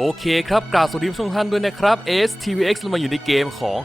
โอเคครับกราบสวัสดีผู้ชมทุกท่านด้วยนะครับ STVX เรามาอยู่ในเกมของ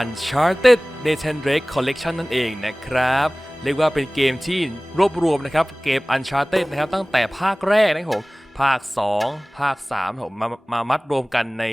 Uncharted Nathan Drake Collection นั่นเองนะครับ เรียกว่าเป็นเกมที่รวบรวมนะครับเกม Uncharted นะครับตั้งแต่ภาคแรกนะครับผมภาค 2 ภาค3ผมมามามัดรวมกันใน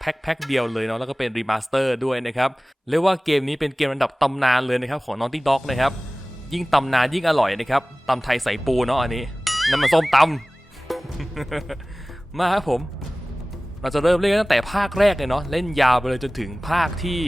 แพ็คแพ็คเดียวเลยเนาะแล้วก็เป็นรีมาสเตอร์ด้วยนะครับ เรียกว่าเกมนี้เป็นเกมระดับตำนานเลยนะครับของ Naughty Dog นะครับ ยิ่งตำนานยิ่งอร่อยนะครับตำไทยใส่ปูเนาะอันนี้น้ำมันส้มตำมาครับผม เราจะเริ่มเล่นตั้งแต่ภาคแรกเลยเนาะเล่นยาวไปเลยจนถึงภาคที่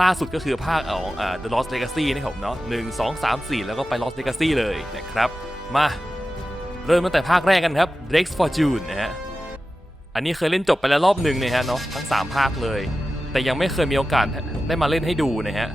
ล่าสุดก็คือภาคของ The Lost Legacy นะครับเนาะหนึ่งสองสามสี่แล้วก็ไป Lost Legacy เลยนะครับ มาเริ่มตั้งแต่ภาคแรกกันครับ Drake's Fortune นะฮะอันนี้เคยเล่นจบไปแล้วรอบหนึ่งนะฮะเนาะทั้ง 3 ภาคเลย แต่ยังไม่เคยมีโอกาสได้มาเล่นให้ดูนะฮะ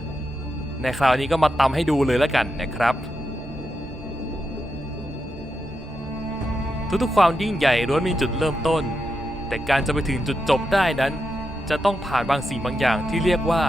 ในคราวนี้ก็มาตำให้ดูเลยแล้วกันนะครับทุกๆความยิ่งใหญ่ล้วนมีจุดเริ่มต้น แต่การจะไปถึงจุดจบได้นั้น จะต้องผ่านบางสิ่งบางอย่างที่เรียกว่า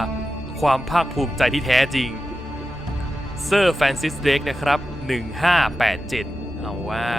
ความภาคภูมิใจที่แท้จริงเซอร์แฟรนซิสเดกนะครับ 1587 เอาว่า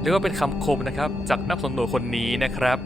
เรียกว่าเป็นคำคมนะครับ จากนักสำรวจคนนี้นะครับ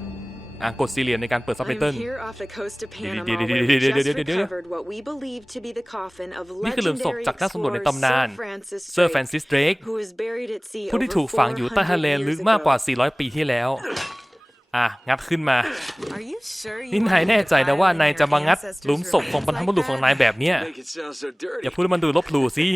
อะกดซีเรียมในการเปิดซับไตเติล I'm here off the coast of Panama เดี๋ยว where เดี๋ยว we เดี๋ยวเดี๋ยว just เดี๋ยว recovered what we believe to be the coffin of นี่คือหลุมศพ legendary จากนักสำรวจใน explorer ตำนาน Sir Francis เซอร์แฟรน Drake ซิสเดก who was buried at sea ผู้ที่ over ถูกฝังอยู่ใต้ทะเล400ลึก years มากกว่า ago. 400 ปีที่แล้ว อะ งัดขึ้นมา Are you sure you นี่ wanted นาย to แน่ใจนะ file ว่า in นาย your จะมางัด ancestors' หลุมศพของบรรพ remains บุรุษ like ของ that? นายแบบเนี้ย Make it sound so dirty. อย่าพูดให้มันดูลบหลู่สิ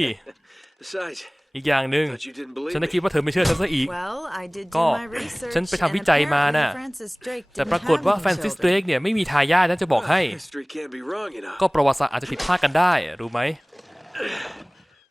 Besides, อีกอย่างหนึ่ง thought you didn't believe ฉัน me. น่ะคิดว่าเธอไม่เชื่อฉันซะอีก Well, I did do ก็ my research ฉันไปทำ and วิจัยมาน่ะ apparently Francis Drake แต่ didn't ปรากฏ have ว่า any แฟรนซิส children. เดรกเนี่ยไม่มีทายาทนะจะบอกให้ History can't be wrong, you know. ก็ประวัติศาสตร์อาจจะผิดพลาดกันได้ รู้ไหม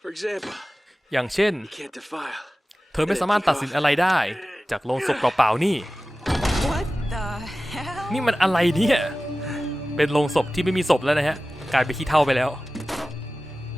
For example, อย่างเช่น you can't defile. เธอไม่สามารถตัดสินอะไรได้ จากโลงศพเปล่าๆนี่ What the hell นี่มันอะไรเนี่ย เป็นโลงศพที่ไม่มีศพแล้วนะฮะ กลายเป็นขี้เท่าไปแล้ว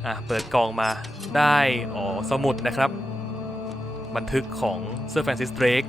อะ เปิดกล่องมา ได้อ๋อสมุดนะครับ บันทึกของเซอร์แฟรนซิสเดรก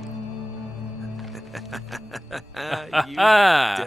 you อ่า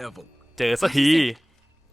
devil. เจอสักที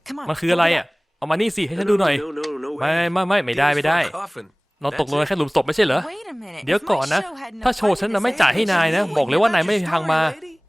Come on มันคืออะไรอะ เอามานี่สิ ให้ฉันดูหน่อย No, no, no, ไม่ way. ไม่ ไม่ ไม่ได้ไม่ได้ It's for a coffin. เราตกลงกันแค่หลุมศพไม่ใช่เหรอ Wait a minute เดี๋ยว if ก่อน my นะ show had no ถ้าโชว์ฉันน่ะไม่จ่ายให้นายนะ บอกเลยว่านายไม่มีทางมา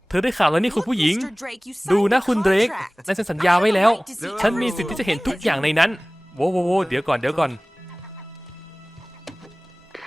เธอได้ข่าวแล้วนี่คุณผู้หญิง Mr. Drake, you ดู signed นะ a คุณเดรก contract. นายเซ็นสัญญาไว้แล้ว I have the right to see ฉันมีสิทธิ์ที่จะเห็นทุกอย่างในนั้น โว้โวโวเดี๋ยวก่อน เดี๋ยวก่อน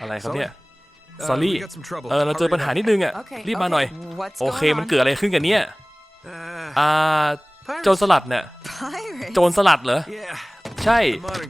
อะไรครับเนี่ย Uh, Sorry. we got some trouble. เออเราเจอปัญหานิดนึงอะ Okay, รีบมาหน่อย okay. What's โอเค going มัน on? เกิดอะไรขึ้นกันเนี่ย Uh, อ่า pirates. โจรสลัดเนี่ย Pirates? โจรสลัดเหรอ Yeah, ใช่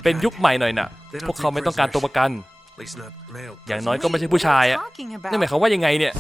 เป็นยุคใหม่หน่อยน่ะ พวกเขาไม่ต้องการตัวประกัน at least not male. อย่างน้อยก็ Wait, ไม่ใช่ผู้ what ชาย are you อะ talking about? นี่หมายความว่ายังไงเนี่ย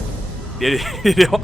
เดี๋ยวเดี๋ยว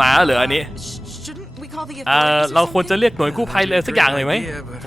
มาแล้วเหรออันนี้ Sh- Shouldn't we call the อ่า authorities or เราควรจะ something? เรียกหน่วยกู้ภัยเลยสักอย่างเลยไหม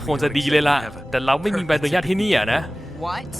คงจะดีเลยล่ะ แต่เราไม่มีใบอนุญาตที่นี่อะนะ What?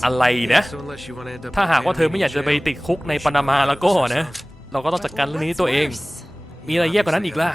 อะไรนะ So unless you wanna end up ถ้า in หากว่าเธอ jail, ไม่อยากจะไป jail. ติดคุกในปานามาแล้วก็นะ เราก็ต้องจัดการเรื่องนี้ตัวเอง What's มีอะไรแย่กว่านั้นอีกล่ะ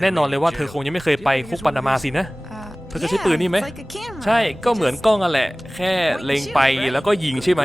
แน่นอนเลยว่าเธอคงยังไม่เคยไปคุกปานามาสินะ worse? Uh, เธอจะใช้ปืนนี่ไหม yeah, it's like a camera. ใช่ ก็เหมือนกล้องอะแหละ แค่เล็งไปแล้วก็ยิงใช่ไหม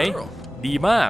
ดีมาก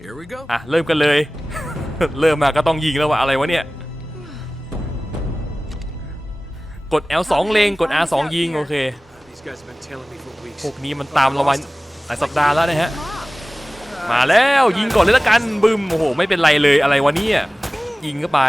Here we go. อะ เริ่มกันเลย เริ่มมาก็ต้องยิงแล้ววะอะไรวะเนี่ย กด L2 เลงกด R2 ยิง โอเค These guys have been tailing me for พว weeks. กนี้มันตามเรามาหลายสัปดาห์แล้วนะฮะ มาแล้วยิงก่อนเลยละกันบึมโอ้โหไม่เป็นไรเลยอะไรวะเนี่ยยิงเข้าไป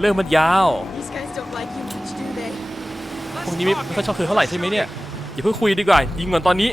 เรื่องมันยาว These guys don't like you much, do they? พวกนี้ไม่ไม่ค่อยชอบเธอเท่าไหร่ใช่ไหมเนี่ยอย่าเพิ่งคุยดีกว่า ยิงก่อนตอนนี้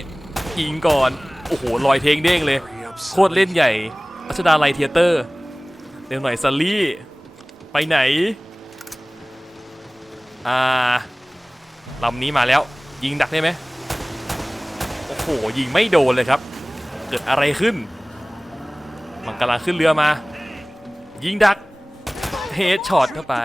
ยิงก่อนโอ้โหลอยเทงเด้งเลย Hurry up, โคตรเล่นใหญ่รัชดาลัยเทียเตอร์เดี๋ยวหน่อยซัลลี่ไปไหนอ่าลำนี้มาแล้ว ยิงดักได้ไหมโอ้โหยิงไม่โดนเลยครับ เกิดอะไรขึ้น มันกำลังขึ้นเรือมา ยิงดักเฮดช็อตเข้าไป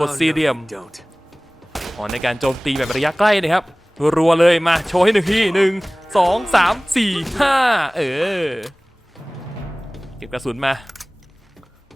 กดซีเรียมอ๋อในการโจมตีแบบระยะใกล้นะครับ รัวเลยมาโชว์ให้หนึ่งทีหนึ่งสองสามสี่ห้าเออ เก็บกระสุนมา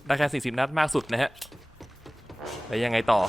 ได้แค่40 นัดมากสุดนะฮะ แล้วยังไงต่อ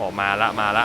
ออกมาละมาละ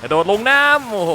กระโดดลงน้ำโอ้โห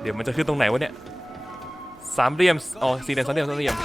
เดี๋ยวมันจะขึ้นตรงไหนวะเนี่ยสามเหลี่ยมอ๋อสี่เหลี่ยมสามเหลี่ยมสามเหลี่ยม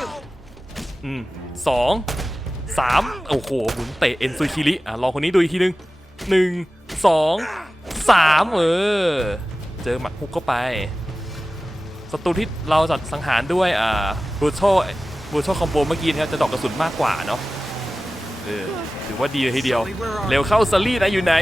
อืมสองสามโอ้โหหมุนเตะเอ็นซูชิริอะลองคนนี้ดูอีกทีนึงหนึ่งสองสามเออเจอหมัดฮุกเข้าไปศัตรูที่เราจัดสังหารด้วยอ่าบูโชบูโชคอมโบเมื่อกี้นะครับจะดอกกระสุนมากกว่าเนาะ เออถือว่าดีเลยทีเดียว เร็วเข้าซารี่นะอยู่ไหน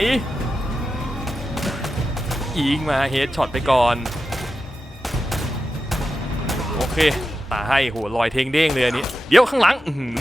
ยิงมาเฮดช็อตไปก่อน โอเคตาให้โหลอยเทงเด้งเลยอันนี้ เดี๋ยวข้างหลังอื้อหือ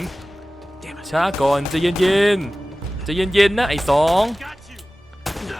ช้าก่อนใจะเย็นๆใจะเย็นๆนะไอ้สอง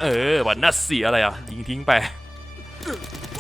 เออวันนัดเสียอะไรอะ ยิงทิ้งไป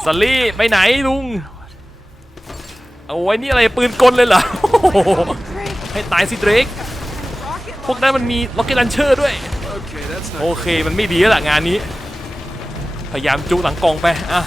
สลลี่ไปไหนลุง เอาไว้นี่อะไรปืนกลเลยเหรอโอ้โหให้ตายสิเดรก พวกนั้นมันมีล็อกเก็ตลันเชอร์ด้วย Okay, that's โอ not. เค มันไม่ดีแล้วล่ะงานนี้ พยายามจุหลังกองไป อะ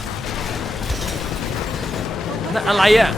นั่นอะไรอะ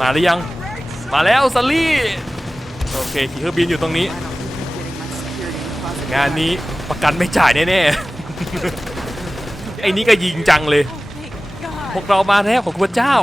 มาหรือยัง มาแล้วซัลลี่ โอเคขี่เครื่องบินอยู่ตรงนี้ I don't think I'm getting my security deposit งานนี้ประกันไม่จ่ายแน่ๆ ไอ้นี่ก็ยิงจังเลย Oh, thank พว God. กเรามาแล้วของพระเจ้า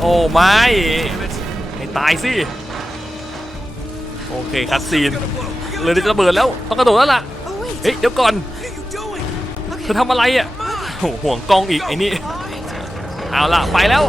โอ้ไม่ให้ ตายสิ โอเคคัดซีนเลยจะระเบิดแล้วต้องกระโดดแล้วล่ะ เฮ้ยเดี๋ยวก่อน เธอทำอะไรอะห่วงกล้องอีกไอ้นี่ เอาล่ะไปแล้ว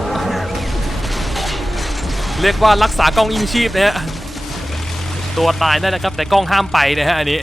เรียกว่ารักษากล้องอิงชีพนะฮะ ตัวตายได้นะครับ แต่กล้องห้ามไปนะฮะอันนี้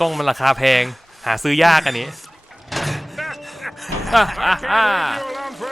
กล้องมันราคาแพง หาซื้อยากอันนี้อะอะ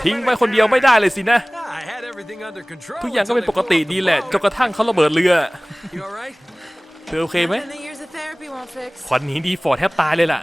ทิ้งไปคนเดียวไม่ได้เลยสินะ Ah, I had everything under control. ทุกอย่างก็ until เป็น they ปกติ blew up the ดีแหละ boat. จนกระทั่งเขาระเบิดเรือ You alright? เธอโอเคไหม Nothing the years of therapy won't fix. ขวัญหนีดีฟอร์ดแทบตายเลยล่ะ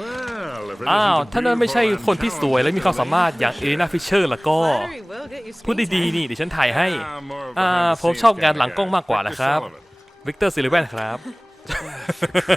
Well, if it อ้าว isn't a ถ้านั่นไม่ใช่ beautiful คนที่สวยและมีความสามารถ and อย่างเอลินาฟิชเชอร์ล่ะก็ Flattery will get you พูด screen ดี time. ๆนี่เดี๋ยวฉันถ่ายให้ Ah, more of a อ่า behind the ผม scenes ชอบงาน kind of หลังกล้อง guy. มากกว่า Victor นะครับ Sullivan. วิกเตอร์ซิลิแวนครับ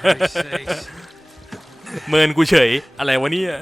Christ's sakes. เมินกูเฉย อะไรวะเนี่ย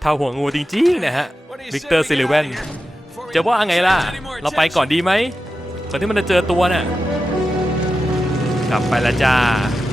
เท่าหัวงูจริงๆนะฮะ What do you วิก say เตอร์ we ซิ get ลิแวน out of here before we จะว่าไงล่ะ attract any more เราไปก่อน attention? ดีไหมก่อนที่มันจะเจอตัวน่ะกลับไปและจ้า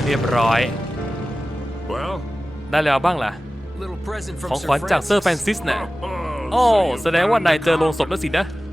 เรียบร้อย Well, ได้แล้วบ้างล่ะ Little present from ของ Sir ขวัญจากเซอร์แฟรน Francis. ซิสน่ะ oh, โอ้ so you แสดงว่า found นาย the เจอโลงศพ cop. แล้วสินะ Wait a minute.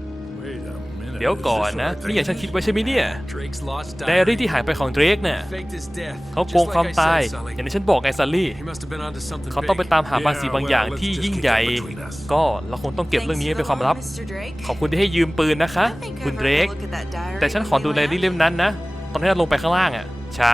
เดี๋ยว is ก่อน this นะ what I นี่อย่างฉัน think คิดไว้ใช่ไหมเนี่ย Drake's lost ไดอารี่ที่หายไปของเดรกเนี่ย Faked his death. เขาโกง Just ความ like I ตาย said, Sully. อย่างที่ฉันบอกไงซัลลี่ He must have been onto something เขาต้องไป big. ตามหาบางสิ่งบางอย่าง Yeah, ที่ well, let's ยิ่ง just ใหญ่ keep it between us. ก็เราคงต้องเก็บเรื่องนี้ไว้เป็นความลับ Mr. Drake. ขอบคุณที่ให้ยืมปืนนะคะ I think คุณ I เดร heard ก a look at that diary แต่ฉันขอ when ดู we ใน left. รีเล่มนั้นนะ ตอนที่เราลงไปข้างล่างอะชะ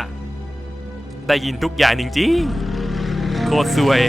ได้ยินทุกอย่างจริงๆโคตรสวย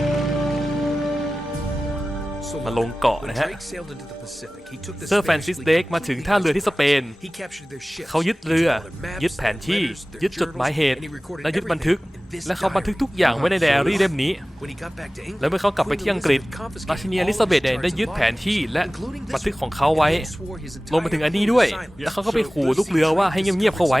มา look, ลงเกาะ when นะฮะ Drake sailed into the Pacific, he took the เซอร์แฟรน Spanish ซิส fleet เดกมาถึง completely ท่าเรือที่สเปน He captured their ships, เขายึดเรือ he took all their maps, ยึดแผนที่ their letters, their ยึดจดหมายเหตุ journals, and he recorded และยึดบันทึก everything in this และเขาบันทึก diary. ทุกอย่างไว้ในไดอารี่เล่มนี้ When he got back to England, แล้วเมื่อเขากลับไปที่อังกฤษ Queen Elizabeth ราชินี confiscated อลิซาเบธเนี่ย all ได้ his ยึด charts แผนที่และ including this บันทึก one, ของเขาไว้ and then swore his รวมไปถึง entire อันนี้ด้วย crew to sign it. แล้วเขาก็ไปขู่ลูกเรือว่าให้เงียบๆเข้าไว้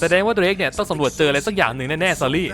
แสดงว่าเดรกเนี่ยต้องสำรวจเจออะไรสักอย่างหนึ่งแน่ๆซอรี่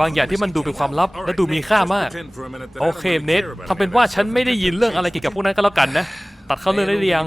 บางอย่างที่มันดูเป็นความลับ All และ right, ดูมี Nick, ค่า let's มาก pretend for a minute that I โอ don't เค really เน็ต care about ทำเป็น any of ว่า that ฉันไม่ได้ยินเรื่องอะไรเกี่ยวกับพวกนั้นก็แล้วกันนะ ตัดเข้าเรื่องได้หรือยัง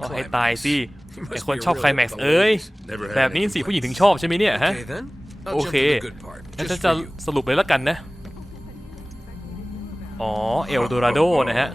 อ๋อให้ตายสิไอคนชอบไคลแม็กซ์เอ้ย แบบนี้สิผู้หญิงถึงชอบใช่ไหมเนี่ยฮะ Okay, then. I'll โอ jump เค to the good part, งั้น just ฉันจะ for you. สรุปเลยแล้วกันนะ อ๋อ เอลโดราโดนะฮะ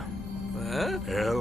Huh? El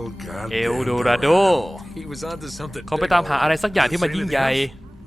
เอล goddamn โดราโด He was onto something เขาไป big ตามหา all อะไร right. สักอย่างที่มันยิ่งใหญ่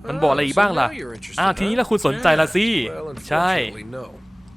มันบอกอะไรอีกบ้างล่ะ So now you're interested, อ้าวทีนี้ huh? ละคุณสนใจละสิ Well, ใช่ unfortunately, no.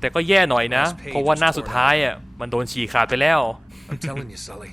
แต่ก็แย่หน่อยนะ เพราะว่าหน้าสุดท้ายอะ มันโดนฉีกขาดไปแล้ว I'm telling you, Sully.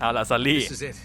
เอาล่ะซัลลี่ This is it.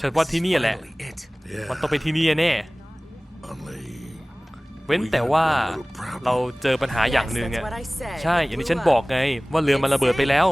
ฉันว่าที่นี่แหละ Finally it. Yeah, มันต้องเป็นที่นี่แน่ only เว้นแต่ว่าเราเจอปัญหาอย่างหนึ่ง Yes, อะ that's what I said. ใช่ It อย่างที่ blew ฉัน up. บอกไงว่าเรือมันระเบิดไปแล้ว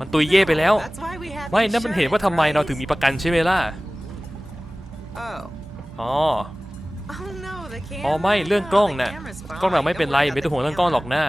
มันตุยเย่ไปแล้ว That's why we have ไม่ นั่นมันเห็นว่าทำไมเราถึงมีประกันใช่ไหมล่ะ Oh. อ๋อ Oh no, the camera. อ๋อไม่เรื่องกล้องน่ะ The camera's fine. กล้องเราไม่เป็นไร Don't worry ไม่ต้องห่วง about เรื่อง the กล้องหรอก camera. หน้า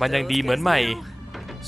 มันยังดีเหมือนใหม่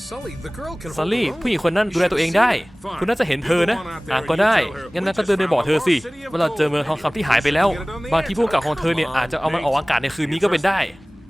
Sully, the girl can ซัล hold ลี่ her own. ผู้หญิงคนนั้นดูแลตัวเองได้ คุณน่าจะเห็นเธอนะอะก็ได้ งั้นนั้นก็เดินไปบอกเธอสิว่าเราเจอเมืองทองคำที่หายไปแล้ว บางทีผู้กำกับของเธอเนี่ยอาจจะเอามันออกอากาศในคืนนี้ก็เป็นได้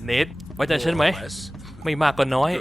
เนทไว้ใจฉันไหม Less. ไม่มากก็น้อย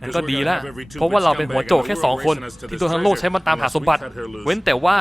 งั้นก็ดีละ เพราะว่าเราเป็นหัวโจกแค่สองคน ที่ตัวทั้งโลกใช้มันตามหาสมบัติ เว้นแต่ว่า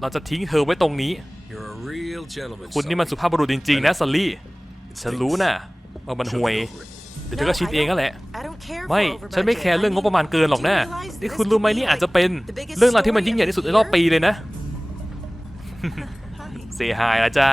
เราจะทิ้งเธอไว้ตรงนี้ You're a real gentleman. คุณนี่มัน Sully. สุภาพบุรุษจริงๆนะซัลลี่ ฉันรู้นะว่ามันห่วยเดี๋ยวเธอก็ชินเองก็แหละ I don't care ไม่ for ฉันไม่แคร์เรื่องงบประมาณเกินหรอกนะ Do you realize นี่ this คุณรู้ไหม could be นี่อาจจะเป็น the biggest เรื่องราวที่มัน story ยิ่งใหญ่ที่สุดใน of รอบ the ปี year? เลยนะเซฮายละจ้า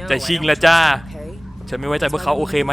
No, จะ I ชิง don't ละจ้า Okay. ฉันไม่ไว้ใจพวกเขาโอเคไหม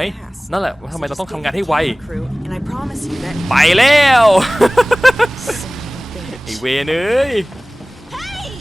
นั่นแหละว่าทำไมเราต้องทำงานให้ไว Crew, and I promise you that ไปแล้วไอเวนเอ้ย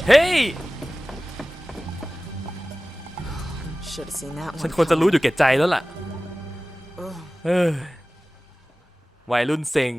เฮ้ย should have seen that ฉัน one. ควรจะรู้อยู่แก่ใจแล้วล่ะ Ugh. เออวัยรุ่นเซ็ง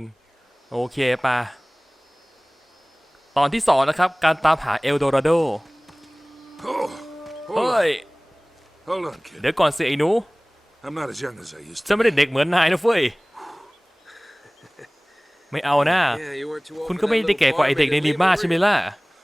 โอเคปะตอนที่สองนะครับ การตามหาเอลโดราโด Oh, hold เฮ้ย on. Hold on, kid. เดี๋ยวก่อนสิไอ้หนู I'm not as young as I used to. ฉันไม่ได้เด็กเหมือนนายนะเฟ้ย ไม่เอานะ Yeah, you weren't too old คุณ for ก็ไม่ that ได้ little แก่กว่าไอเด็กใน farm รี in มา the ใช่ไหมล่ะ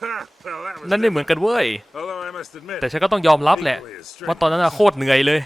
Ha, well, that was นั่นได้เหมือนกันเว้ย Although I must admit, แต่ฉันก็ต้องยอมรับแหละ ว่าตอนนั้นน่ะโคตรเหนื่อยเลย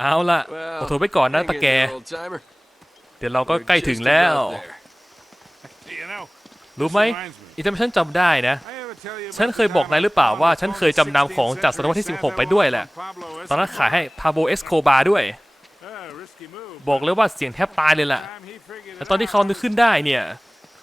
เอาล่ะอดทนไปก่อนนะตาแก old-timer. เดี๋ยวเราก็ใกล้ถึงแล้ว you know, รู้ไหมอีทำให้ฉันจำได้นะ I ever tell you ฉันเคยบอกนายหรือเปล่าว่า ฉันเคยจำนำของจากศตวรรษที่ 16 ไปด้วยแหละ ตอนนั้นขายให้พาโบเอสโคบาด้วย บอกเลยว่าเสียงแทบตายเลยล่ะ แต่ตอนที่เขานึกขึ้นได้เนี่ย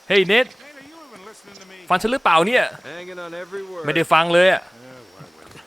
เฮ้ยเน็ตฟังฉันหรือเปล่าเนี่ย Hanging on every word. ไม่ได้ฟังเลยอะ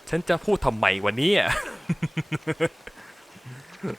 ฉันจะพูดทำไมวันนี้อะ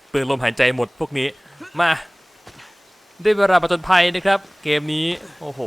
เปลืองลมหายใจหมดพวกนี้มา ได้เวลาประจนภัยนะครับ เกมนี้โอ้โห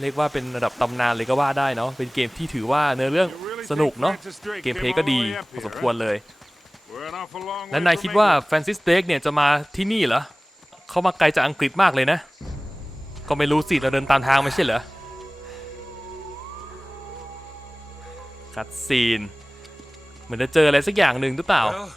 เรียกว่าเป็นระดับตำนานเลยก็ว่าได้เนาะเป็นเกมที่ถือว่าเนื้อเรื่องสนุกเนาะเกมเพลย์ก็ดีพอสมควรเลย และนายคิดว่าแฟรนซิสเดกเนี่ยจะมาที่นี่เหรอเขามาไกลจากอังกฤษมากเลยนะ ก็ไม่รู้สิเราเดินตามทางไม่ใช่เหรอคัดซีน เหมือนจะเจออะไรสักอย่างหนึ่งหรือเปล่า Well,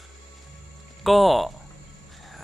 ก็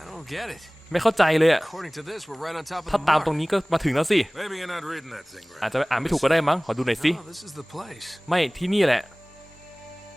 I don't get it. ไม่เข้าใจเลยอะ According to this, we're right on top of ถ้า the ตาม mark. ตรงนี้ก็มาถึงแล้วสิ Maybe you're not reading that thing อาจ right. จะอ่านไม่ถูกก็ได้มั้ง ขอดูหน่อยสิ No, this is the place. ไม่ที่นี่แหละ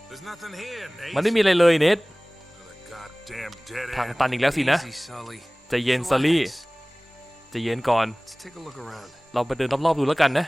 There's nothing here, Nate. มันไม่มีอะไรเลยเน็ต The goddamn dead ทาง end. ตันอีกแล้วสินะ Easy, Sully. ใจะเย็นซอลลี่ Relax. ใจะเย็นก่อน Let's take a look around. เราไปเดินรอบๆดูแล้วกันนะ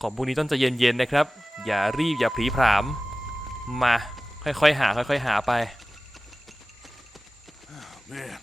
ของพวกนี้ต้องใจเย็นๆนะครับ อย่ารีบอย่าผลีผลาม มา ค่อยๆหาค่อยๆหาไป Man,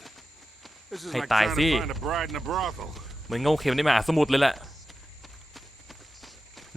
this is Hey, like trying to Taisi. find a bride in a brothel. เหมือนเงาเข็มในมหาสมุทรเลยแหละ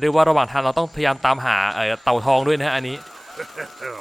เรียกว่าระหว่างทางเราต้องพยายามตามหาเอ่อเต่าทองด้วยนะฮะอันนี้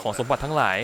ของสมบัติทั้งหลาย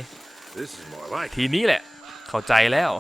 This is more like it. ทีนี้แหละ เข้าใจแล้ว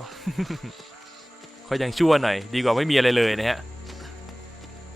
เขายังชั่วหน่อยดีกว่าไม่มีอะไรเลยนะฮะ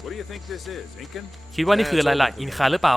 What do you think this is, Incan? คิดว่านี่คืออะไรล่ะอินคาหรือเปล่า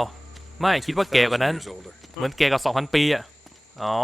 ไม่คิดว่าแก่กว่านั้น Years older. เหมือนแก่กับ 2,000 ปีอะ อ๋อ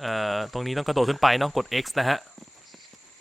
เอ่อ ตรงนี้ต้องกระโดดขึ้นไปเนาะ กด X นะฮะ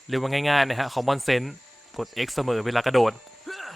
เรียกว่าง่ายๆนะฮะ common sense กด X เสมอเวลากระโดด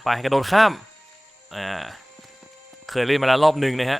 ไปกระโดดข้าม อ่า เคยเล่นมาแล้วรอบหนึ่งนะฮะ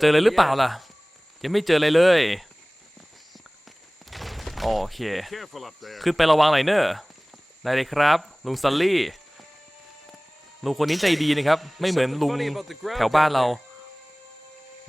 เจออะไรหรือเปล่าล่ะ ยังไม่เจออะไรเลย โอเค ขึ้นไประวังหน่อยเนอะได้เลยครับ ลุงซัลลี่ ลุงคนนี้ใจดีนะครับ ไม่เหมือนลุงแถวบ้านเรา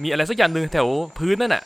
มีอะไรสักอย่างหนึ่งแถวพื้นนั่นน่ะ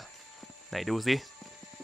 ไหนดูสิ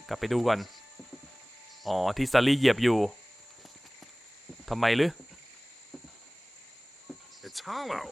กลับไปดูก่อน อ๋อ ที่ซัลลี่เหยียบอยู่ ทำไมหรือ It's hollow.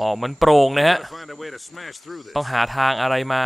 อ๋อ มันโปร่งนะฮะ Gotta find a way to smash through this. ต้องหาทางอะไรมา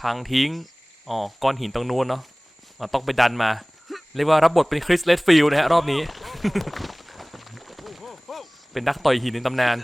พังทิ้ง อ๋อ ก้อนหินตรงนู้นเนาะอะต้องไปดันมา เรียกว่ารับบทเป็นคริสเลดฟิลด์นะฮะ รอบนี้เป็นนักต่อยหินในตำนาน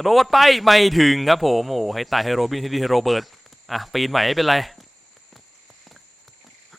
กระโดดไปไม่ถึงครับผมโอ้ให้ตายให้โรบินให้ดีให้โรเบิร์ตอะปีนใหม่ไม่เป็นไร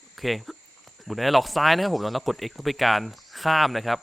โอเคบุญในล็อกซ้ายนะครับผมแล้วกด X เพื่อเป็นการข้ามนะครับ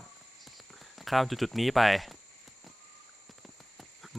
ข้ามจุดๆนี้ไป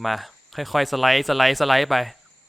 มาค่อยๆสไลด์สไลด์สไลด์ไป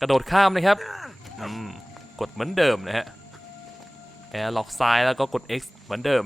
กระโดดข้ามนะครับกดเหมือนเดิมนะฮะแอร์ล็อกซ้ายแล้วก็กด X เหมือนเดิม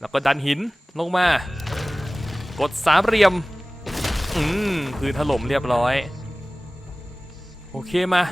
แล้วก็ดันหินลงมา กดสามเหลี่ยม อืมพื้นถล่มเรียบร้อย โอเคมา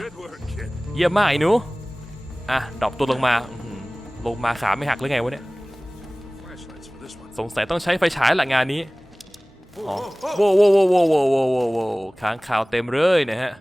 เยี่ยมมากไอ้หนูอะดรอปตัวลงมาลงมาขาไม่หักหรือไงวะเนี่ย สงสัยต้องใช้ไฟฉายหละงานนี้โอ้โว้โว้โว้โว้โว้โว้ค้างข่าวเต็มเลยนะฮะ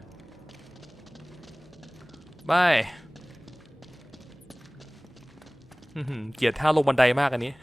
บายเกียดท่าลงบันไดมากอันนี้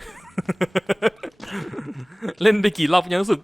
เล่นไปกี่รอบยังรู้สึก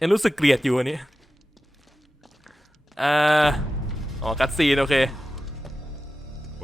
ยังรู้สึกเกลียดอยู่อันนี้อ่าอ๋อ กัดซีน โอเค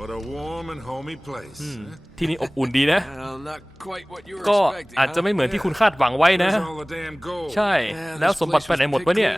What a warm and homey place. อืม huh? ที่นี่อบอุ่นดีนะ Well, not quite what you were ก็ expecting, อาจจะ huh? ไม่เหมือนที่คุณคาดหวังไว้นะ Where's all the damn gold? ใช่ แล้วสมบัติไปไหนหมดวะเนี่ย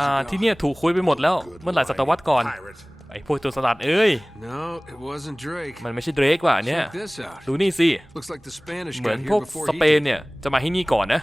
อ่า ที่เนี่ยถูกคุยไปหมดแล้ว เมื่อหลายศตวรรษก่อน Pirate. ไอ้พวกโจรสลัดเอ้ย No, it wasn't Drake. มันไม่ใช่เดรกว่ะเนี่ย Check this out. ดูนี่สิ Looks like the Spanish เหมือน got พว here ก before ส he เปน did. เนี่ย จะมาที่นี่ก่อนนะ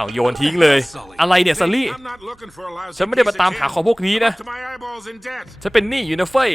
เอาโยนทิ้งเลย อะไรเนี่ยซัลลี่ I'm not looking for a lousy ฉันไม่ได้มา piece of ตามหา tin. ของพวกนี้นะ To my eyeballs in debt. ฉันเป็นหนี้อยู่นะเฟ้ย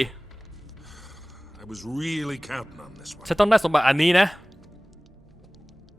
I was really counting on this one. ฉันต้องได้สมบัติอันนี้นะ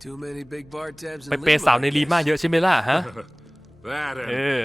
Too many big bar tabs ไป and เปย์สาวในรีมาเยอะใช่ไหมล่ะฮะ That เอ and อ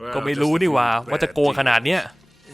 well, ก็ไม่ just รู้ a นี่ few หว่า bad ว่าจะโกงขนาดเนี้ย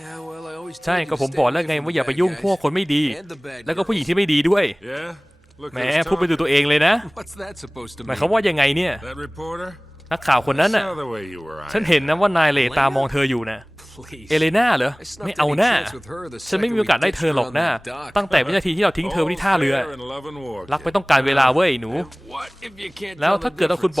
Yeah, well, I always ใช่ told you ก็ to ผม stay บอกแล้ว away ไง from ว่า the อย่าไป bad ยุ่ง guys พวกคนไม่ดี and the bad แล้วก็ girls. ผู้หญิงที่ไม่ดีด้วย Yeah? Look แหม who's พูดไปดู talking. ตัวเองเลยนะ What's that supposed to หมาย mean? ความว่ายังไงเนี่ย That reporter? นักข่าวคนนั้นน่ะ Saw the way you were ฉัน eyeing. เห็นนะว่านายเหลตามองเธออยู่นะ Please. เอเลน่าเหรอ I snuffed ไม่เอา any หน้า chance with her the ฉันไม่มี second โอกาส we ได้ ditched เธอ her หรอก on หน้า that dock. ตั้งแต่วินาทีที่เราทิ้งเธอไว้ที่ท่าเรือ All fair in love and war, รัก kid. ไม่ต้องการเวลาเว้ยหนู What if you can't แล้ว tell ถ้า the เกิดว่าคุณบ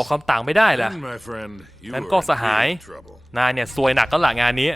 อก difference? คำต่างไม่ได้ล่ะ Then, my friend, you งั้น were ก็ in สหาย big trouble. นายเนี่ยซวยหนักก็หละงานนี้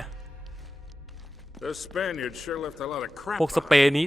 Those Spaniards sure left a lot of crap พวกสเป behind. นนี้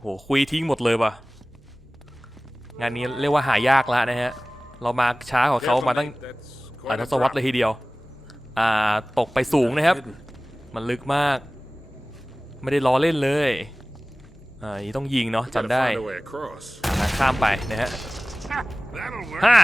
โหคุยทิ้งหมดเลยว่ะ งานนี้เรียกว่าหายากแล้วนะฮะ เรามาช้ากว่าเขามาตั้งหลายทศวรรษเลยทีเดียว อ่าตกไปสูงนะครับ มันลึกมาก ไม่ได้ล้อเล่นเลย อ่านี่ต้องยิงเนาะจำได้ find a way across. อ่าข้ามไปนะฮะฮ่า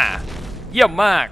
เยี่ยมมาก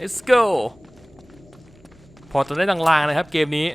let's go พอจะได้ลางๆนะครับเกมนี้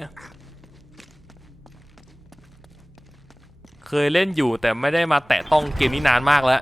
เคยเล่นอยู่แต่ไม่ได้มาแตะต้องเกมนี้นานมากแล้ว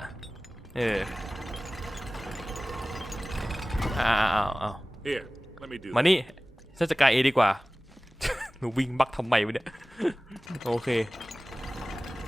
เอออ้าวอ้าวอ้าว Here, let me do มา that. นี่ฉันจัดการเอดีกว่า หนูวิ่งบักทำไมวะเนี่ย โอเค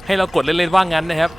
ให้เรากดเล่นๆว่างั้นนะครับ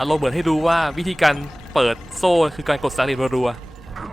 อารมณ์เหมือนให้รู้ว่าวิธีการเปิดโซ่คือการกดสตาร์ทรัว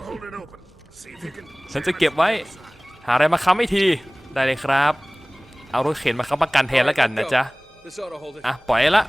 Hold it open. See if you can. ๆฉันจะเก็บไว้ หาอะไรมาค้ำให้ที ได้เลยครับ เอารถเข็นมาค้ำประกันแทนแล้วกันนะจ๊ะ This ought to hold it. อะปล่อยละ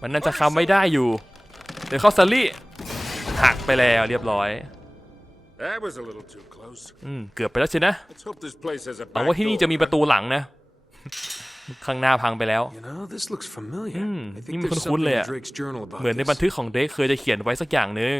มันน่าจะค้ำไม่ได้อยู่ เดี๋ยวเข้าซัลลี่หักไปแล้วเรียบร้อย That was a little too close. อืมเกือบไปแล้วสินะ Let's hope this place has a หวัง back ว่าที่นี่จะมีประตูหลังนะ ข้างหน้าพังไปแล้ว You know, this looks familiar. Hmm, I ini think there's คุ้นๆ something เลย in อะ Drake's journal about เหมือนใน this. บันทึกของเดรกเคยจะเขียนไว้สักอย่างหนึ่ง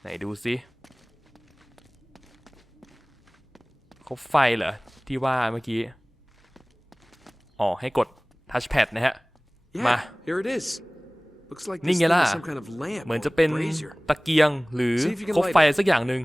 ไหนดูสิคบไฟเหรอที่ว่าเมื่อกี้ อ๋อให้กดทัชแพดนะฮะ Yeah, Ma. here it is. Looks like นี่ this ไง thing ล่ะ is some kind of lamp เหมือน or จะเป็น brazier. ตะเกียงหรือ See if you can คบ light ไฟสักอย่างหนึ่ง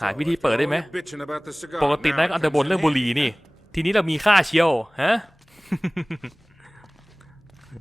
หาวิธีเปิดได้ไหม You're bitching about the cigar. ปกติ Now นาย it ก็อันเดอร์บ comes น in เรื่องบุห handy. รี่นี่ ทีนี้เรามีค่าเชียว ฮะ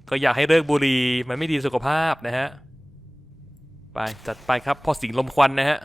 ก็อยากให้เลิกบุหรี่มันไม่ดีสุขภาพนะฮะ ไป จัดไปครับ พอสิงลมควันนะฮะ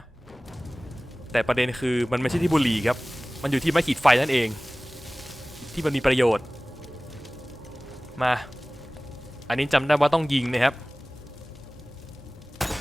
แต่ประเด็นคือมันไม่ใช่ที่บุหรี่ครับ มันอยู่ที่ไม้ขีดไฟนั่นเอง ที่มันมีประโยชน์ มา อันนี้จำได้ว่าต้องยิงนะครับ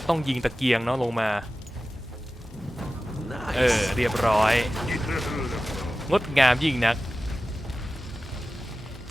ต้องยิงตะเกียงเนาะลงมา เออ เรียบร้อย งดงามยิ่งนัก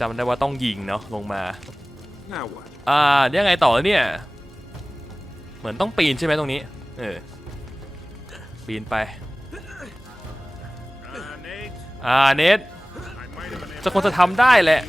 จำได้ว่าต้องยิงเนาะลงมา Now what? อ่ายังไงต่อเนี่ย เหมือนต้องปีนใช่ไหมตรงนี้ เออ ปีนไป Uh, Nate, อ่าเนท I might have been able จะควรจะทำได้แหละ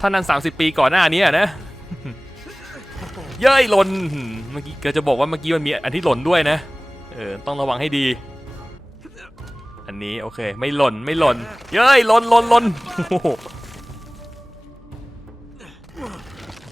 ถ้านั้น 30 ปีก่อนหน้านี้นะ เย้ยหล่นเมื่อกี้ก็จะบอกว่าเมื่อกี้มันมีอันที่หล่นด้วยนะ เออ ต้องระวังให้ดี อันนี้โอเค ไม่หล่นไม่หล่น เย้ยหล่นหล่นหล่น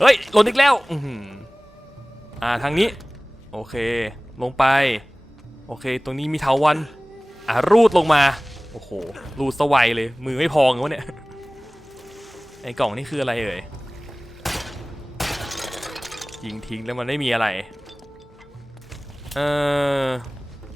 เฮ้ยหล่นอีกแล้วอ่าทางนี้ โอเค ลงไป โอเค ตรงนี้มีเถาวัน อ่ารูดลงมา โอ้โห รูดสวัยเลย มือไม่พองเลยวะเนี่ย ไอ้กล่องนี่คืออะไรเอ่ยยิงทิ้งแล้วมันไม่มีอะไร เออ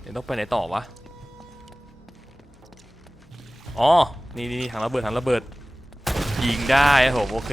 เดี๋ยวต้องไปไหนต่อวะ อ๋อ นี่นี่ถังระเบิดถังระเบิด ยิงได้ครับผมโอเค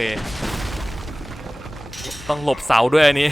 ต้องหลบเสาด้วยอันนี้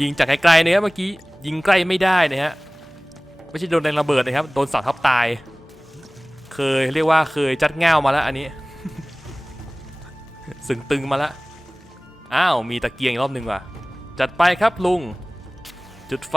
ยิงจากไกลๆนะครับเมื่อกี้ ยิงใกล้ไม่ได้นะฮะ ไม่ใช่โดนแรงระเบิดนะครับ โดนเสาทับตาย เคยเรียกว่าเคยจัดง่าวมาแล้วอันนี้ สึงตึงมาแล้วอ้าวมีตะเกียงอีกรอบหนึ่งว่ะ จัดไปครับลุง จุดไฟ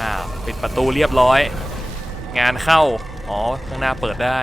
อ้าวปิดประตูเรียบร้อย งานเข้า อ๋อ ข้างหน้าเปิดได้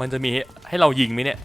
มันจะมีให้เรายิงไหมเนี่ย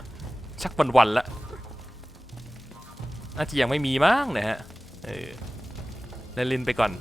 ชักวันๆละน่าจะยังไม่มีมั้งนะฮะเออเล่นๆไปก่อน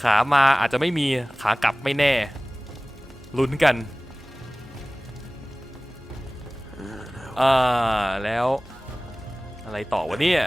ขามาอาจจะไม่มีขากลับไม่แน่ ลุ้นกันอ่าแล้ว อะไรต่อวะเนี่ย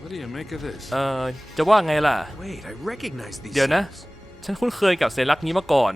What do you make of this? เอ่อจะว่าไงล่ะ Wait, I recognize these. เดี๋ยวนะ signs. ฉันคุ้นเคยกับสัญลักษณ์นี้มาก่อน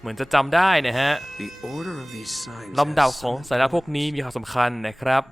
เหมือนจะจำได้นะฮะ The order of these signs. ลำดับ has ของ something สัญลักษณ์พวกนี้มีความสำคัญนะครับ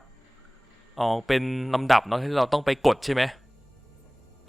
อ๋อเป็นลำดับเนาะที่เราต้องไปกดใช่ไหม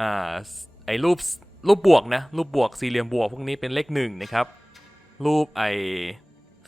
อ่าไอ้รูปรูปบวกนะรูปบวกสี่เหลี่ยมบวกพวกนี้เป็นเลขหนึ่งนะครับ รูปไอ้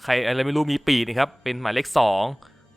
ใครอะไรไม่รู้มีปีกนะครับ เป็นหมายเลขสอง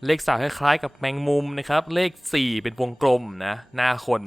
เลขสามคล้ายๆกับแมงมุมนะครับ เลขสี่เป็นวงกลมนะหน้าคน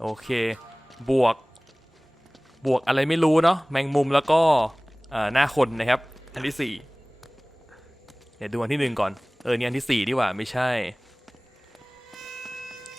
โอเค บวก บวกอะไรไม่รู้เนาะแมงมุมแล้วก็เอ่อ หน้าคนนะครับ อันที่สี่เดี๋ยวดูอันที่หนึ่งก่อน เออนี่อันที่สี่ดีกว่าไม่ใช่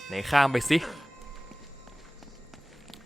ไหนข้ามไปสิ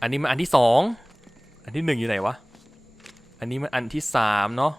อันนี้มันอันที่สอง อันที่หนึ่งอยู่ไหนวะ อันนี้มันอันที่สามเนาะ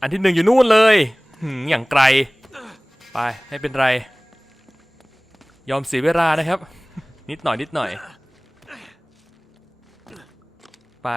อันที่หนึ่งอยู่นู่นเลยหืมอย่างไกล ไปไม่เป็นไร ยอมเสียเวลานะครับ นิดหน่อยนิดหน่อย ไป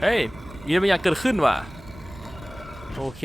เฮ้ย มีอะไรบางอย่างเกิดขึ้นว่ะ โอเค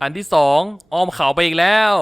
อันที่สองอ้อมเขาไปอีกแล้ว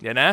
เดี๋ยวนะ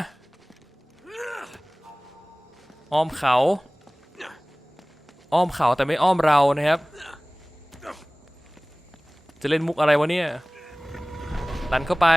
อ้อมเขา อ้อมเขาแต่ไม่อ้อมเรานะครับ จะเล่นมุกอะไรวะเนี่ยดันเข้าไป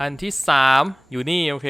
อันที่สามอยู่นี่ โอเค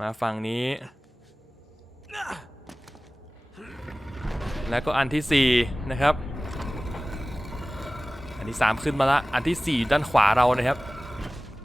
มาฝั่งนี้ แล้วก็อันที่สี่นะครับ อันที่สามขึ้นมาละ อันที่สี่ด้านขวาเรานะครับ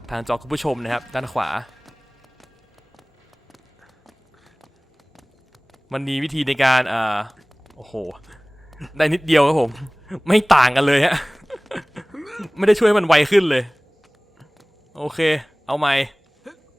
ทางจอคุณผู้ชมนะครับ ด้านขวา มันมีวิธีในการอ่าโอ้โห ได้นิดเดียวครับผม ไม่ต่างกันเลยฮะ ไม่ได้ช่วยให้มันไวขึ้นเลย โอเค เอาใหม่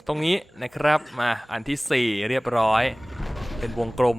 ตรงนี้นะครับมาอันที่ 4 เรียบร้อย เป็นวงกลม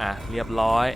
อะเรียบร้อย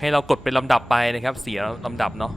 ให้เรากดเป็นลำดับไปนะครับเสียลำดับเนาะ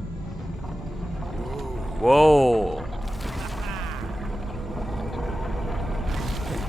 ว้าว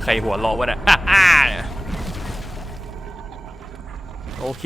ใครหัวเรอวะเนี่ยโอเค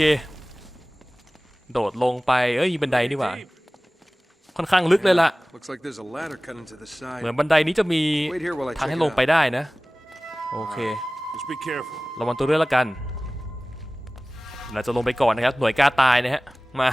โดดลงไป เอ้ยมีบันไดนี่หว่า ค่อนข้างลึกเลยล่ะ Looks like there's a ladder cut into the side. เหมือนบันไดนี้จะมี Wait here while I ทาง check ให้ it ลง out. ไปได้นะ โอเค Just be careful. ระวังตัวเรือละกัน เราจะลงไปก่อนนะครับ หน่วยกล้าตายนะฮะ มา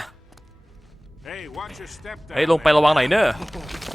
Hey, watch your step down เฮ้ยลงไประวังหน่อยเนอะ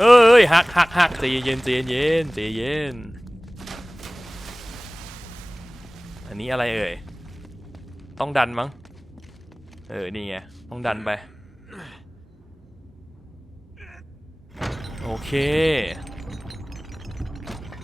เอ้ยหักหักหักใจเย็นใจเย็นใจเย็น อันนี้อะไรเอ่ย ต้องดันมั้ง เออ นี่ไง ต้องดันไป โอเค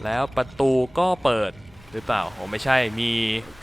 แล้วประตูก็เปิดหรือเปล่าโอ้ไม่ใช่มี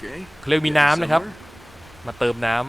Okay. เขาเรียกมีน้ำนะครับ Somewhere. มาเติมน้ำ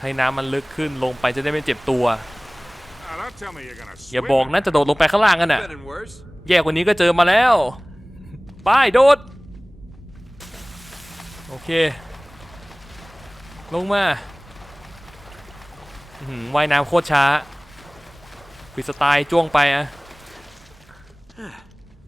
ให้น้ำมันลึกขึ้นลงไปจะได้ไม่เจ็บตัว Now, don't tell me you're gonna อย่า swim บอก in นะจะโดดลงไปข้างล่างกันน่ะ Been in worse. แย่กว่านี้ก็เจอมาแล้วไปโดดโอเค ลงมาอื้อหือ ว่ายน้ำโคตรช้าฟิสไตล์จ้วงไปอะ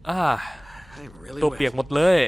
อ่า I'm really ตัว wet. เปียกหมดเลย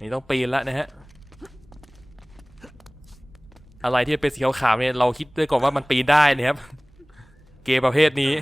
นี่ต้องปีนแล้วนะฮะ อะไรที่เป็นสีขาวๆเนี่ยเราคิดด้วยก่อนว่ามันปีนได้นะครับ เกมประเภทนี้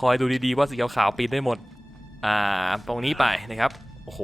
คอยดูดีๆว่าสีขาวๆปีนได้หมด อ่า ตรงนี้ไปนะครับ โอ้โห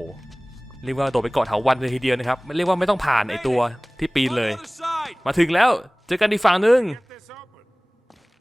เรียกว่าโดดไปเกาะเถาวันเลยทีเดียวนะครับไม่เรียกว่าไม่ต้องผ่านไอตัวที่ปีนเลย On the side. มาถึงแล้วเจอกันอีกฝั่งหนึง Get this open.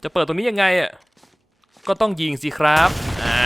จะเปิดตรงนี้ยังไงอะก็ต้องยิงสิครับอ่า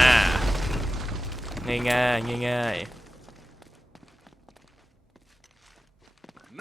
ง่ายๆง่าย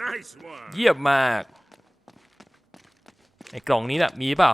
Nice one. ๆเยี่ยมมากไอ้กล่องนี้น่ะมีเปล่า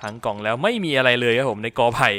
ทางกล่องแล้วไม่มีอะไรเลยครับผมในกอไผ่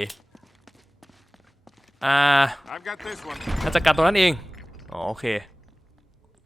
อ่า I've got this one. น่าจะการตัวนั้นเองอ๋อโอเค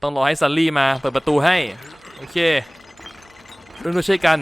ต้องรอให้ซัลลี่มาเปิดประตูให้ โอเคร่วมด้วยช่วยกัน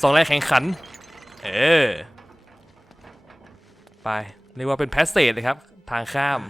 สองแรงแข่งขัน เออ ไป เรียกว่าเป็นแพสเซจเลยครับ ทางข้าม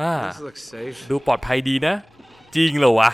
อ่า This looks safe. ดูปลอดภัยดีนะ จริงเหรอวะ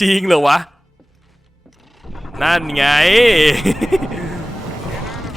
จริงเหรอวะ นั่นไง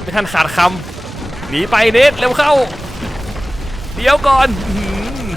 ไม่ทันขาดคำหนีไปเน็ตเร็วเข้า เดี๋ยวก่อนอื้อหือ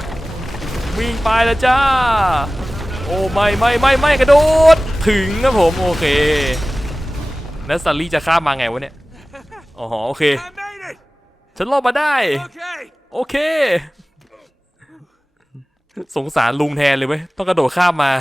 วิ่งไปแล้วจ้า โอ้ไม่ไม่ไม่ไม่กระโดด ถึงนะผมโอเคแล้วซัลลี่จะข้ามมาไงวะเนี่ย อ๋อโอเค I made it! ฉันรอดมาได้ Okay! โอเค สงสารลุงแทนเลยเว้ย ต้องกระโดดข้ามมา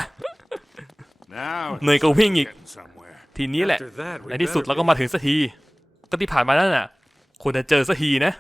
Now เหนื่อยก็วิ่งอีก getting somewhere. ทีนี้แหละ After that, we ในที่สุด better เราก็มาถึงสักทีก็ที่ผ่านมานั่นน่ะควรจะเจอสักทีนะ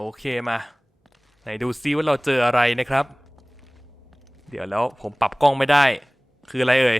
โอเคมา ไหนดูซิว่าเราเจออะไรนะครับ เดี๋ยวแล้วผมปรับกล้องไม่ได้ คืออะไรเอ่ย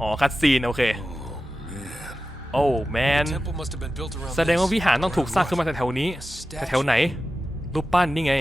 อ๋อคัดซีน โอเค โอ้แมน Temple must have been built around แสดงว่า this. วิหารต้องถูกสร้างขึ้นมาแถวๆนี้ แถวๆไหน รูปปั้นนี่ไง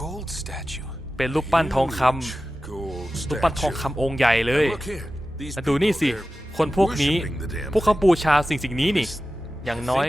Gold statue. เป็นรูปปั้นทองคำ Gold รูปปั้นทอง statue. คำองค์ใหญ่เลย Look here. These แล้วดูนี่สิ people, they're คนพวกนี้ worshiping the damn พวกเขา thing. บูชาสิ่งสิ่งนี้นี่ อย่างน้อย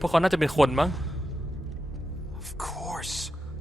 พวกเขาน่าจะเป็นคนมั้ง Of course.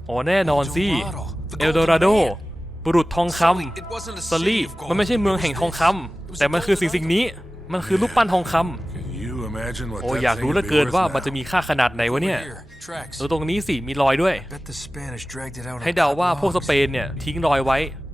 อ๋อแน่นอนสิ Eldorado. The เอลโดราโด บุรุษทองค Sully, it wasn't a ำซอลลี่ city of gold. มันไม่ใช่เมืองแห่งทองคำแต่มันคือสิ่งสิ่งนี้ มันคือรูปปั้นทองค Can you imagine what ำโอ้ that อยาก thing รู้เหลือ would be เกิน worth ว่า now? มันจะมีค่าขนาดไหนวะเนี่ย Here, tracks. ดูตรงนี้สิมีรอยด้วย Bet the Spanish dragged it out ให้ on เดา cotton ว่าพวกส logs. เปนเนี่ยทิ้งรอยไว้ We're 400 years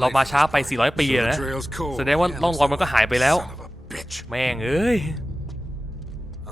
เรา late มา for ช้า this ไป party. 400 ปี So อะ the นะ trail's cold. แสดงว่าร่องรอยมันก็หายไปแล้ว Son of a bitch. แม่งเอ้ย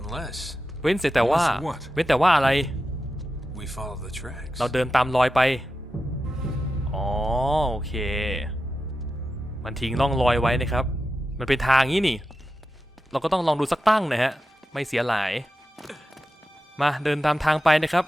Unless เว้นเสียแต่ว่า Unless what? เว้นแต่ว่าอะไร we follow the tracks. เราเดินตามรอยไป อ๋อ โอเค มันทิ้งร่องรอยไว้นะครับ มันเป็นทางนี้นี่ เราก็ต้องลองดูสักตั้งนะฮะ ไม่เสียหลาย มาเดินตามทางไปนะครับ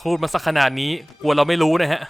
ครูดมาสักขนาดนี้ กลัวเราไม่รู้นะฮะ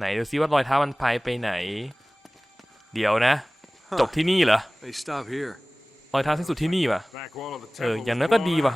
ไหนดูซิว่ารอยเท้ามันพายไปไหน เดี๋ยวนะ จบที่นี่เหรอ They stop here. รอยเท้าสิ้นสุดที่นี่ป่ะ Back wall of the เออ temple อย่าง was น้อยก็ blown ดี out. ว่ะ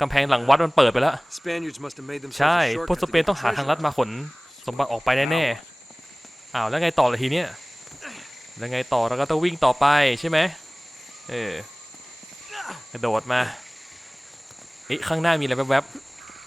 กำแพงหลังวัดมันเปิดไปแล้ว Spaniards must have made themselves ใช่ a พวก shortcut ส to เปน get ต้อง the หาทางลัด treasure. มาขน สมบัติออกไปแน่ๆอ้าวแล้วไงต่อละทีเนี้ย แล้วไงต่อเราก็ต้องวิ่งต่อไปใช่ไหมเออกระโดดมาเอ๊ะข้างหน้ามีอะไรแวบ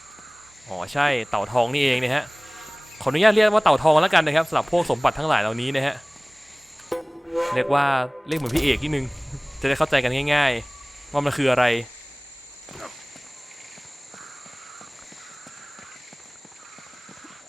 ๆ อ๋อใช่เต่าทองนี่เองนะฮะ ขออนุญาตเรียกว่าเต่าทองแล้วกันนะครับสำหรับพวกสมบัติทั้งหลายเหล่านี้นะฮะเรียกว่าเรียกเหมือนพี่เอกนิดนึง จะได้เข้าใจกันง่าย ๆ ว่ามันคืออะไร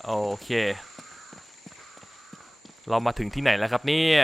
โอเค เรามาถึงที่ไหนแล้วครับเนี่ย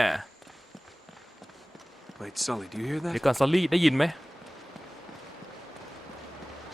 Wait, Sully, do you hear เดี๋ย that? วก่อนซอลลี่ได้ยินไหม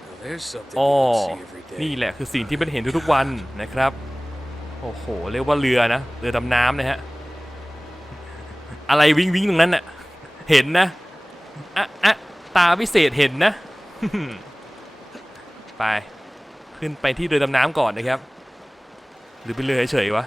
Now, there's something อ๋อ you don't see every day. นี่แหละคือสิ่งที่เป็นเห็นทุกๆวันนะครับ โอ้โห เรียกว่าเรือนะ เรือดำน้ำนะฮะ อะไรวิ่งวิ่งตรงนั้นน่ะ เห็นนะอะอะตาวิเศษเห็นนะ ไป ขึ้นไปที่เรือดำน้ำก่อนนะครับ หรือเป็นเรือเฉยๆวะ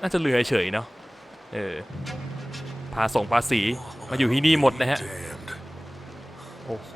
น่าจะเรือเฉยเนาะ เออ พาส่งภาษีมาอยู่ที่นี่หมดนะฮะ โอ้โห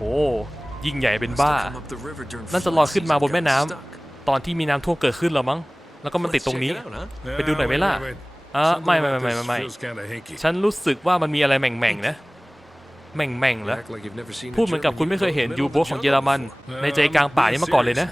ยิ่งใหญ่เป็นบ้านั่นจะลอยขึ้นมาบนแม่น้ำตอนที่มีน้ำท่วมเกิดขึ้นแล้วมั้ง แล้วก็มันติดตรงนี้ Let's check it out, huh? ไปดูหน่อยไหม Now, ล่ะ wait, wait. อะ Something ไม่ไม่ about ไม่ this ไม่ไม่ feels kinda hinky. ฉันรู้สึกว่ามันมีอะไรแหม่งๆนะแหม่งๆแล้ว Act like you've never seen a พูดเหมือนกับ German คุณไม่เคยเห็น U-boat ยู in the โบ middle ของ of เย the อรมัน jungle ในใจกลางป่านี้มาก่อนเลยนะ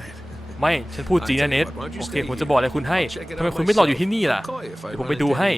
ไม่ฉันพูดจริงนะเนทโอเคผมจะบอกอะไรคุณให้ทำไมคุณไม่รออยู่ที่นี่ล่ะเดี๋ยวผมไปดูให้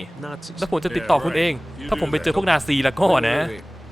แล้วผมจะติดต่อคุณเอง ถ้าผมไปเจอพวกนาซีแล้วก็นะ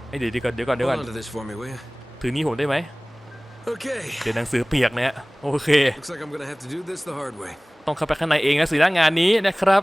ไอยเดี๋ยวเดี๋ยวก่อนเดี๋ยวก่อนเดี๋ยวก่อน Hold on to this for me, will you? ถือนี้ผมได้ไหม Okay. เดี๋ยวหนังสือเปียกนะฮะโอเค ต้องเข้าไปข้างในเองนะสินะงานนี้นะครับ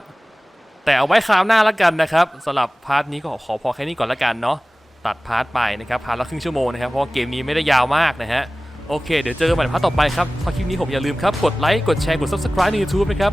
แต่เอาไว้คราวหน้าละกันนะครับสำหรับพาร์ทนี้ก็ขอพอแค่นี้ก่อนละกันเนาะตัดพาร์ทไปนะครับพาร์ทละครึ่งชั่วโมงนะครับเพราะเกมนี้ไม่ได้ยาวมากนะฮะโอเค เดี๋ยวเจอกันใหม่พาร์ทต่อไปครับถ้าคลิปนี้ผมอย่าลืมครับ กดไลค์กดแชร์กด subscribe ใน YouTube นะครับ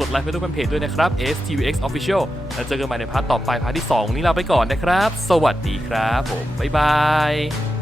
กดไลค์ไปด้วยแฟนเพจด้วยนะครับ STVX Official แล้วเจอกันใหม่ในพาร์ทต่อไปพาร์ทที่ 2 นี้ลาไปก่อนนะครับ สวัสดีครับผมบ๊ายบาย